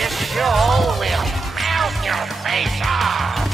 This show will melt your face off!